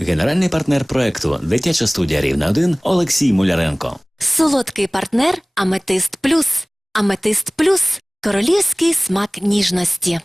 Генеральний партнер проекту Дитяча студія Рівна 1 Олексій Муляренко. Солодкий партнер Аметист Плюс. Аметист Плюс королівський смак ніжності.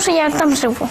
Тут може я там живу.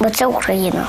Бо це Україна.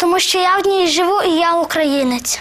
Тому що я в ній живу і я українець.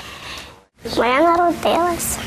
Бо я народилася.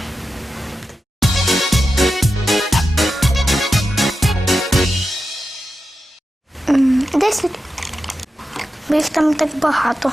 Десять. Бо їх там так багато.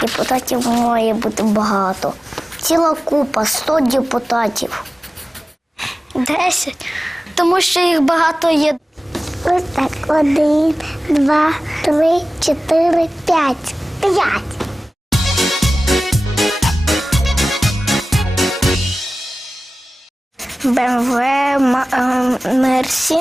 Депутатів має бути багато. Ціла купа, 100 депутатів. Десять. Тому що їх багато є. Ось так. Один, два, три, чотири, п'ять. П'ять. БМВ, Мерсі,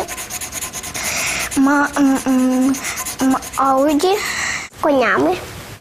Ауді. Конями.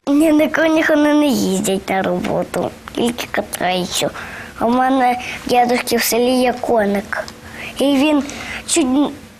Ні, на конях вони не їздять на роботу, тільки катаються. А в мене в дядушки в селі є коник. І він чуть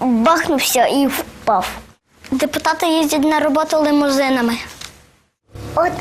бахнувся і впав. Депутати їздять на роботу лимузинами. От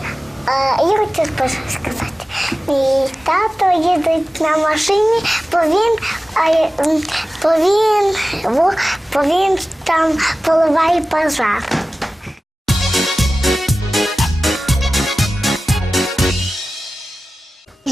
е, я хочу сказати. Мій тато їздить на машині, бо він, е, бо він, бо, бо він там поливає пожар.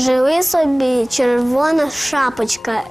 Жили собі червона шапочка.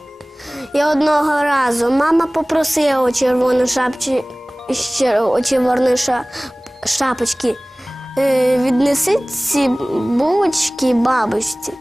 І одного разу мама попросила у червоної шапочки е, віднеси ці булочки бабусі.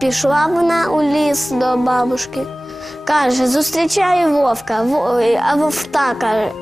Пішла вона у ліс до бабушки. Каже, зустрічаю вовка, а вовта каже,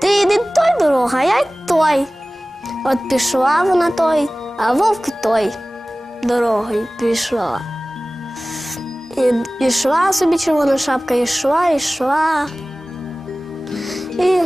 ти йди той дорога, а я й той. От пішла вона той, а вовк той дорогою пішла. І йшла собі червона шапка, йшла, йшла. І,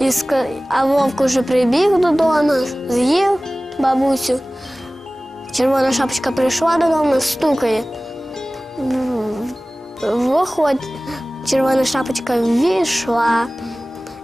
і а вовк уже прибіг додому, з'їв бабусю. Червона шапочка прийшла додому, стукає. Виходь, червона шапочка війшла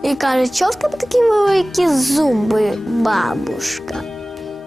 і каже, чого в тебе такі великі зуби, бабушка?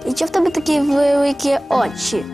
І чого в тебе такі великі очі?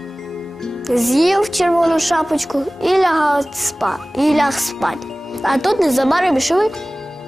З'їв червону шапочку і лягав спа, і ляг спати. А тут незабаром йшли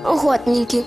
охотники.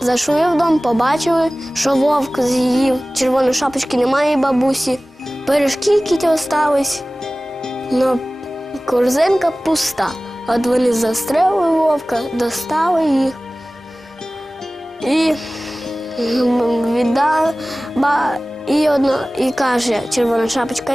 Зайшли в дом, побачили, що вовк з'їв, червоної шапочки немає бабусі, пиріжки які остались, но корзинка пуста. От вони застрелили вовка, достали їх. І віддав ба, і одно, і каже червона шапочка,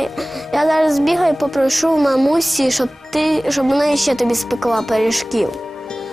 я зараз бігаю, попрошу мамусі, щоб ти, щоб вона ще тобі спекла пиріжків.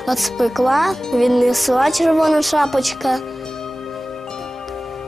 От спекла, віднесла червона шапочка.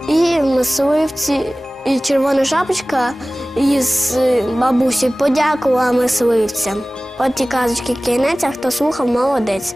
І мисливці, і червона шапочка із е, бабусі подякувала мисливцям. От ті казочки кінець, а хто слухав, молодець.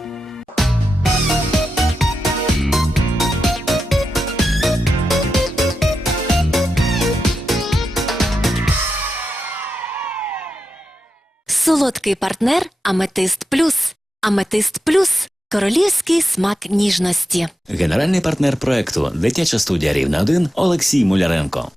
Солодкий партнер Аметист Плюс. Аметист Плюс королівський смак ніжності. Генеральний партнер проекту Дитяча студія Рівна 1 Олексій Муляренко.